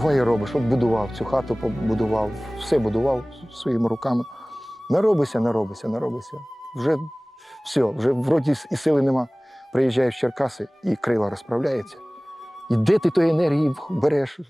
Буває робиш, от будував, цю хату побудував, все будував своїми руками. Наробися, наробися, наробися. Вже все, вже вроді і сили нема. Приїжджаєш в Черкаси і крила розправляється. І де ти тої енергії береш?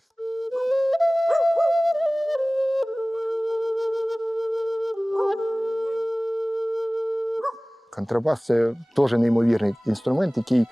Контрабас це теж неймовірний інструмент, який,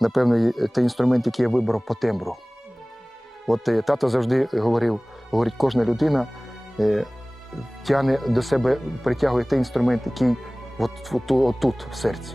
напевно, той інструмент, який я вибрав по тембру. От е, тато завжди говорив, говорить, кожна людина е, тягне до себе, притягує той інструмент, який от, от, от тут, в серці.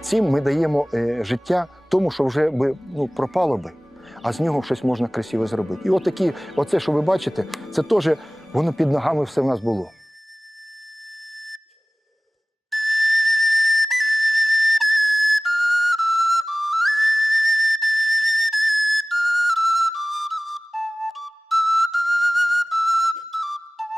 Цим ми даємо е, життя тому, що вже би ну, пропало би, а з нього щось можна красиве зробити. І от такі, оце, що ви бачите, це теж воно під ногами все в нас було.